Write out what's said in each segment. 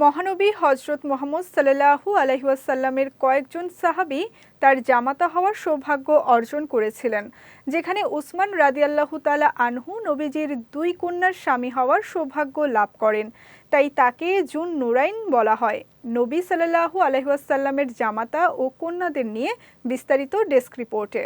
মহানবী হজরত মোহাম্মদ সাল্লাহু আলহিউসাল্লামের কয়েকজন সাহাবি তার জামাতা হওয়ার সৌভাগ্য অর্জন করেছিলেন, যেখানে উসমান রাদিয়াল্লাহু তালা আনহু নবীজির দুই কন্যার স্বামী হওয়ার সৌভাগ্য লাভ করেন। তাই তাকে জুন নুরাইন বলা হয়। নবী সাল্লাহু আলহিউসাল্লামের জামাতা ও কন্যাদের নিয়ে বিস্তারিত ডেস্ক রিপোর্টে।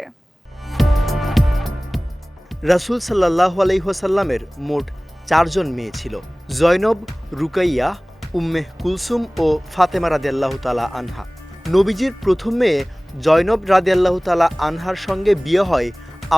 রাসুল সাল্লাহ আলহিহাসাল্লামের মোট চারজন মেয়ে ছিল, জয়নব, রুকাইয়া উম্মেহ কুলসুম ও ফাতেমা রাদিয়াল্লাহ তালা আনহা। নবীজির প্রথম মেয়ে জয়নব রাদিয়াল্লাহ তালা আনহার সঙ্গে বিয়ে হয়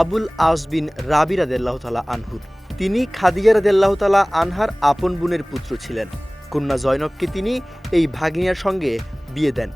আবুল আস বিন রাবি রাদিয়াল্লাহ তালা আনহুর। তিনি খাদিজা রাদিয়াল্লাহ তালা আনহার আপন বোনের পুত্র ছিলেন। কন্যা জয়নবকে তিনি এই ভাগিনিয়ার সঙ্গে বিয়ে দেন।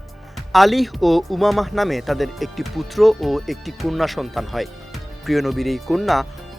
আলিহ ও উমামাহ নামে তাদের একটি পুত্র ও একটি কন্যা সন্তান হয়। প্রিয়নবীর এই কন্যা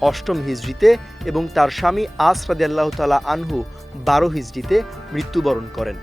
অষ্টম হিজড়িতে এবং তার স্বামী আস রাদিয়াল্লাহ তালা আনহু বারো হিজড়িতে মৃত্যুবরণ করেন।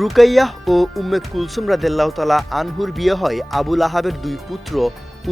রুকাইয়াহ ও উম্মে কুলসুম রাদিয়াল্লাহ তালা আনহুর বিয়ে হয় আবুল আহাবের দুই পুত্র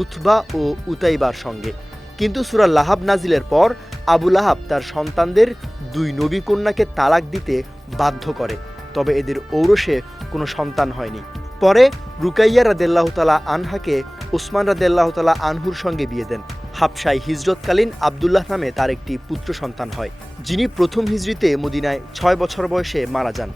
উতবা ও উতাইবার সঙ্গে। কিন্তু সুরা লাহাব নাজিলের পর আবুল আহাব তার সন্তানদের দুই নবী কন্যাকে তালাক দিতে বাধ্য করে, তবে এদের ঔরসে কোনো সন্তান হয়নি। পরে রুকাইয়া রাদেল্লাহ তালা আনহাকে ওসমান রাদেল্লাহ তালা আনহুর সঙ্গে বিয়ে দেন। হাবসাই হিজরতকালীন আবদুল্লাহ নামে তার একটি পুত্র সন্তান হয়, যিনি প্রথম হিজরিতে মদিনায় ছয় বছর বয়সে মারা যান।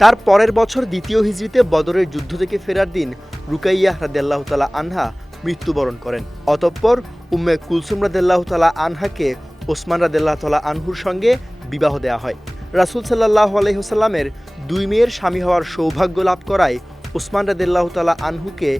তার পরের বছর দ্বিতীয় হিজরিতে বদরের যুদ্ধ থেকে ফেরার দিন রুকাইয়া রাদেল্লাহ তালা আনহা মৃত্যুবরণ করেন। অতঃপর উম্মে কুলসুম রাদেল্লাহ তালা আনহাকে ওসমান রাদেল্লাহ তালা আনহুর সঙ্গে বিবাহ দেওয়া হয়। রাসুল সাল্লাহ আলহিহসাল্লামের দুই মেয়ের স্বামী হওয়ার সৌভাগ্য লাভ করায় ওসমান রাদেল্লাহ তালা আনহুকে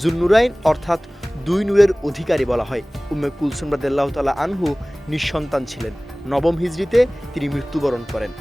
জুন্নুরাইন অর্থাৎ দুই নূরের অধিকারী বলা হয়। উম্মে কুলসুম রাদেল্লাহ তালা আনহু নিঃসন্তান ছিলেন। নবম হিজড়িতে তিনি মৃত্যুবরণ করেন।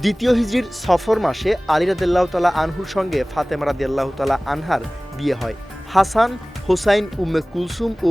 দ্বিতীয় হিজরির সফর মাসে আলী রাদিল্লাহ তালা আনহুর সঙ্গে ফাতেমা রাদিয়াল্লাহ তালা আনহার বিয়ে হয়। হাসান, হোসাইন, উম্মে কুলসুম ও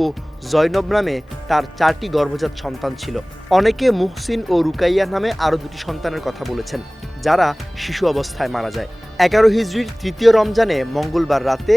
জয়নব নামে তার চারটি গর্ভজাত সন্তান ছিল। অনেকে মুহসিন ও রুকাইয়া নামে আরও দুটি সন্তানের কথা বলেছেন, যারা শিশু অবস্থায় মারা যায়। এগারো হিজরির তৃতীয় রমজানে মঙ্গলবার রাতে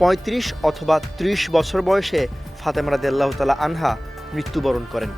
পঁয়ত্রিশ অথবা ত্রিশ বছর বয়সে ফাতেমা রাদিয়াল্লাহ তালা আনহা মৃত্যুবরণ করেন।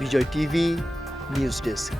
Bijoy TV, news desk.